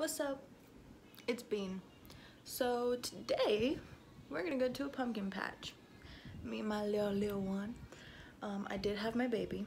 What's up? It's Bean. So today we're gonna go to a pumpkin patch. Me and my little little one. Um, I did have my baby.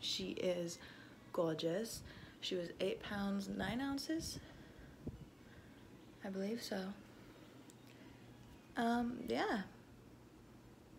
She is gorgeous. She was eight pounds nine ounces. I believe so. Um, yeah.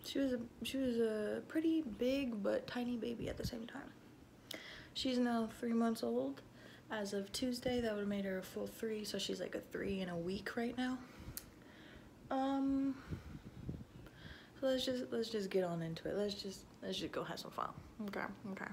She was a she was a pretty big but tiny baby at the same time. She's now three months old. As of Tuesday, that would have made her a full three, so she's like a three in a week right now. Um, so let's just let's just get on into it. Let's just let's just go have some fun. Okay, okay.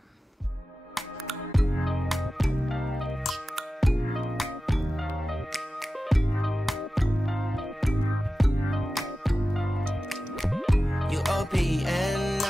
You OPN,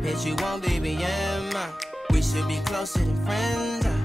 bitch, you BBM. uh, We should be closer than friends.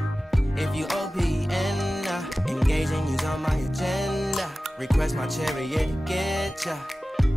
If you OPN, uh, engaging you's on my agenda. Request my chariot to get ya.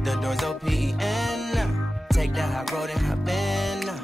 The door's OPN. uh, Take that high road and hop in. uh.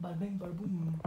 Bada boom.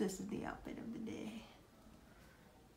This is the outfit of the day.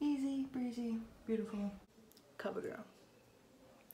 Easy, breezy, beautiful. Cover girl.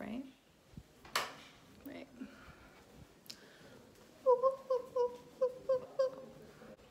Right? Right.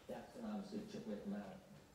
That's obviously chip weight amount.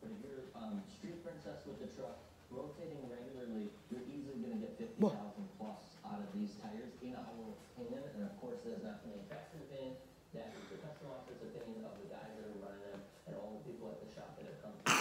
But if you're um, street princess with the truck, rotating regularly, you're easily gonna get fifty thousand plus out of these tires in a whole. And of course, there's that manufacturer opinion, that is the customer office opinion of the guys that are running them, and all the people at the shop that have come.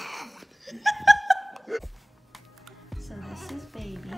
So this is baby.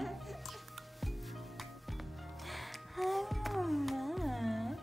Open up.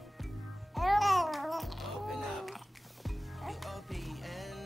OPN,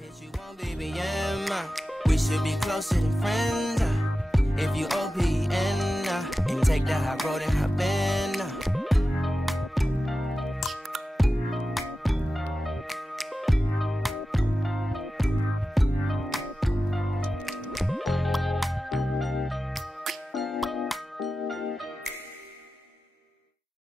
bitch, you want BBM. We should be closer than friends. uh, If you OPN, uh, and take that high road and hop in.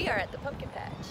We are at the pumpkin patch.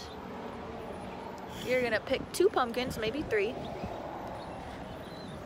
You're gonna pick two pumpkins, maybe three.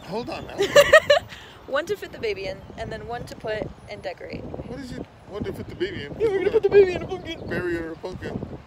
Hold on now. One to fit the baby in, and then one to put and decorate. what is it? One to fit the baby in? Yeah, we're gonna put the baby in a pumpkin. Bury her in a pumpkin.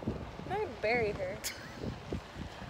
I'm gonna bury her.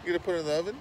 You gonna put her in the oven?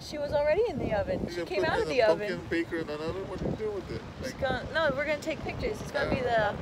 She was already in the oven. She came out of the oven. pumpkin, bake her in an oven? What are you doing with it? Like, gonna, no, we're gonna take pictures. It's gonna be the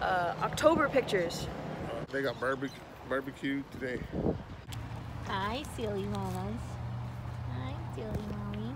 uh, October pictures. They got barbecue barbecue today. Hi, silly mamas. Hi, silly mommies.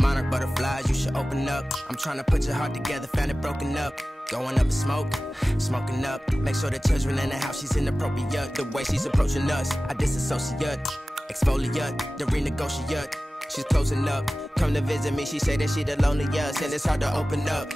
Monarch butterflies, you should open up. I'm trying to put your heart together, found it broken up. Going up in smoke, smoking up. Make sure the children in the house, she's inappropriate. The way she's approaching us, I disassociate. Exfoliate, the renegotiate. She's closing up. Come to visit me, she say that she the loneliest, and it's hard to open up.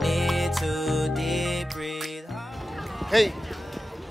Need to deep breathe. Hey,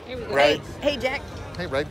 Hey, Right. hey, Jack. hey, right.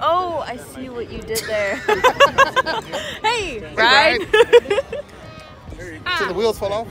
Oh, I see what you did there. hey, Ryan. Ryan. So the wheels fall off.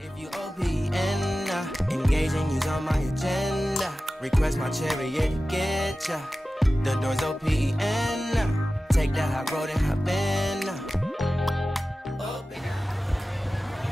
If you OPN, uh, engaging you's on my agenda. Request my chariot to get ya. The door's OPN. uh, Take that high road and hop in.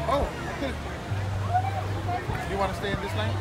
Oh, I. You want to stay in this lane?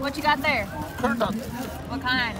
What you got there? Corn dog. What kind?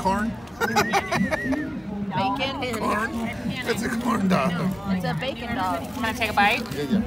Corn. Bacon. Corn. It's a corn dog. It's a bacon dog. Want to take a bite? Yeah, yeah.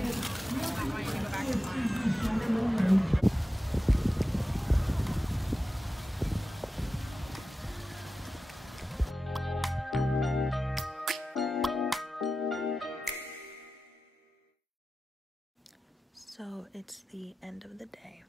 So it's the end of the day.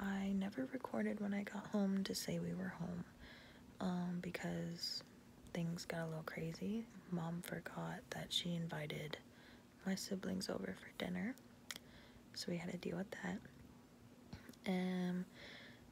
I never recorded when I got home to say we were home um, because things got a little crazy. Mom forgot that she invited my siblings over for dinner, so we had to deal with that. And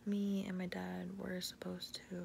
me and my dad were supposed to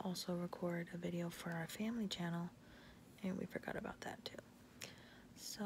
also record a video for our family channel, and we forgot about that too. So,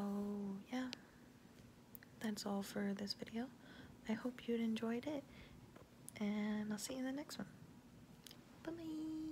that's all for this video. I hope you'd enjoyed it, and I'll see you in the next one. Bye.